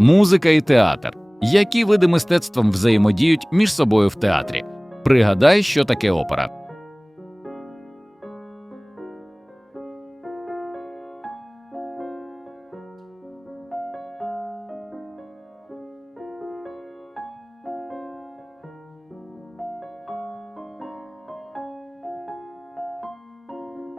Музика і театр. Які види мистецтвом взаємодіють між собою в театрі? Пригадай, що таке опера.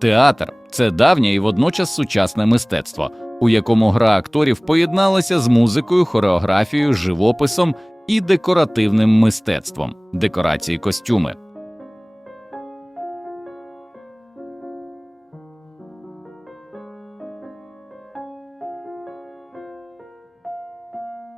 Театр це давнє і водночас сучасне мистецтво, у якому гра акторів поєдналася з музикою, хореографією, живописом і декоративним мистецтвом, декорації костюми.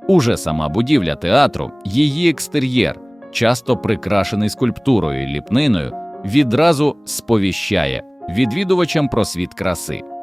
Уже сама будівля театру, її екстер'єр, часто прикрашений скульптурою і ліпниною, відразу сповіщає відвідувачам про світ краси.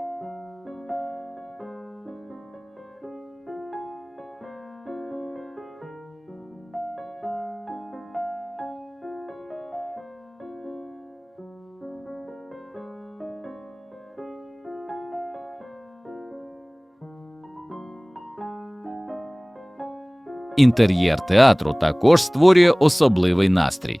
Інтер'єр театру також створює особливий настрій.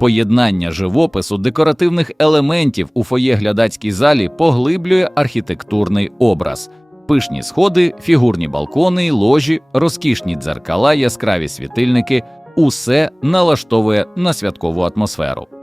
Поєднання живопису декоративних елементів у фоє глядацькій залі поглиблює архітектурний образ. Пишні сходи, фігурні балкони, ложі, розкішні дзеркала, яскраві світильники усе налаштовує на святкову атмосферу.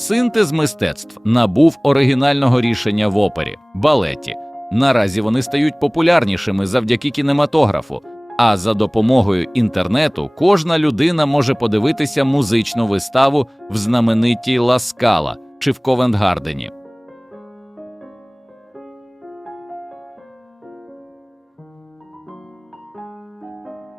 Синтез мистецтв набув оригінального рішення в опері балеті. Наразі вони стають популярнішими завдяки кінематографу. А за допомогою інтернету кожна людина може подивитися музичну виставу в знаменитій Ласкала чи в Ковентгардені.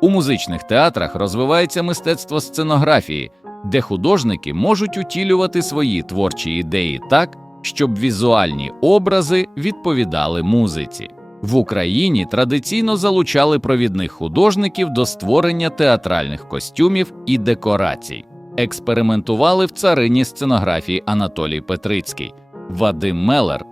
У музичних театрах розвивається мистецтво сценографії, де художники можуть утілювати свої творчі ідеї так, щоб візуальні образи відповідали музиці. В Україні традиційно залучали провідних художників до створення театральних костюмів і декорацій. Експериментували в царині сценографії Анатолій Петрицький, Вадим Мелер,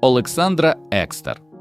Олександра Екстер.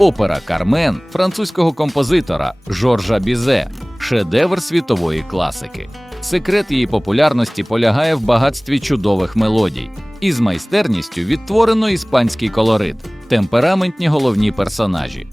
Опера Кармен французького композитора Жоржа Бізе, шедевр світової класики. Секрет її популярності полягає в багатстві чудових мелодій, і з майстерністю відтворено іспанський колорит, темпераментні головні персонажі.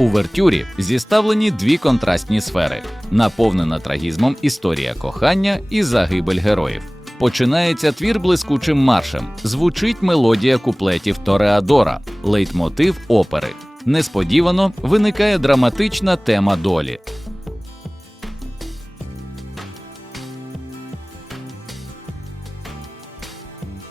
Увертюрі зіставлені дві контрастні сфери, наповнена трагізмом історія кохання і загибель героїв. Починається твір блискучим маршем, звучить мелодія куплетів Тореадора, лейтмотив опери. Несподівано виникає драматична тема долі.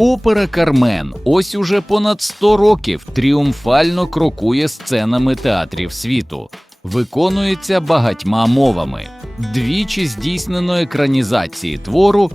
Опера Кармен ось уже понад 100 років тріумфально крокує сценами театрів світу, виконується багатьма мовами. Двічі здійснено екранізації твору.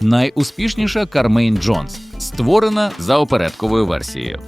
Найуспішніша Кармейн Джонс, створена за оперетковою версією.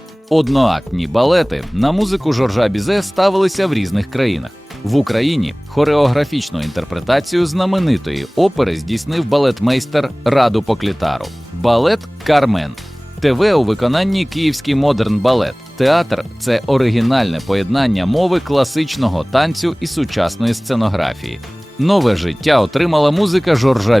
Одноактні балети на музику Жоржа Бізе ставилися в різних країнах. В Україні хореографічну інтерпретацію знаменитої опери здійснив балетмейстер Раду Поклітару. Балет Кармен. ТВ у виконанні Київський модерн балет. Театр це оригінальне поєднання мови класичного танцю і сучасної сценографії. Нове життя отримала музика Жоржа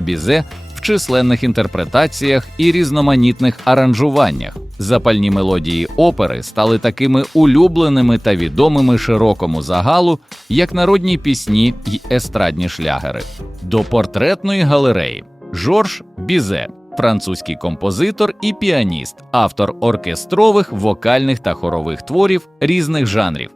Бізе в численних інтерпретаціях і різноманітних аранжуваннях. Запальні мелодії опери стали такими улюбленими та відомими широкому загалу, як народні пісні й естрадні шлягери. До портретної галереї Жорж Бізе, французький композитор і піаніст, автор оркестрових, вокальних та хорових творів різних жанрів.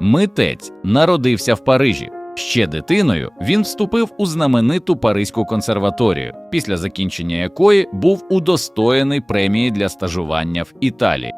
Митець народився в Парижі. Ще дитиною він вступив у знамениту Паризьку консерваторію, після закінчення якої був удостоєний премії для стажування в Італії.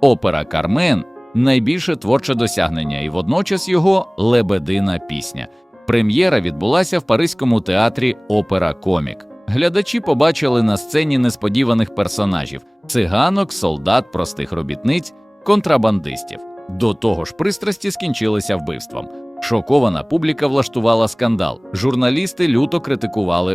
Опера Кармен найбільше творче досягнення, і водночас його лебедина пісня. Прем'єра відбулася в Паризькому театрі Опера Комік. Глядачі побачили на сцені несподіваних персонажів: циганок, солдат, простих робітниць, контрабандистів. До того ж, пристрасті скінчилися вбивством. Шокована публіка влаштувала скандал. Журналісти люто критикували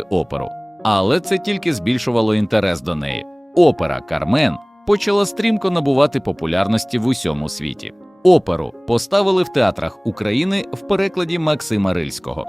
оперу, але це тільки збільшувало інтерес до неї. Опера Кармен почала стрімко набувати популярності в усьому світі. Оперу поставили в театрах України в перекладі Максима Рильського.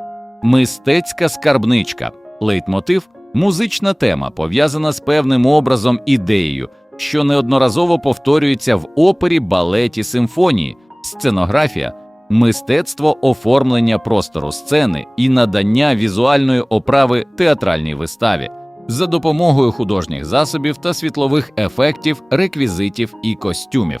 Мистецька скарбничка лейтмотив музична тема, пов'язана з певним образом ідеєю, що неодноразово повторюється в опері, балеті, симфонії, сценографія, мистецтво оформлення простору сцени і надання візуальної оправи театральній виставі за допомогою художніх засобів та світлових ефектів, реквізитів і костюмів.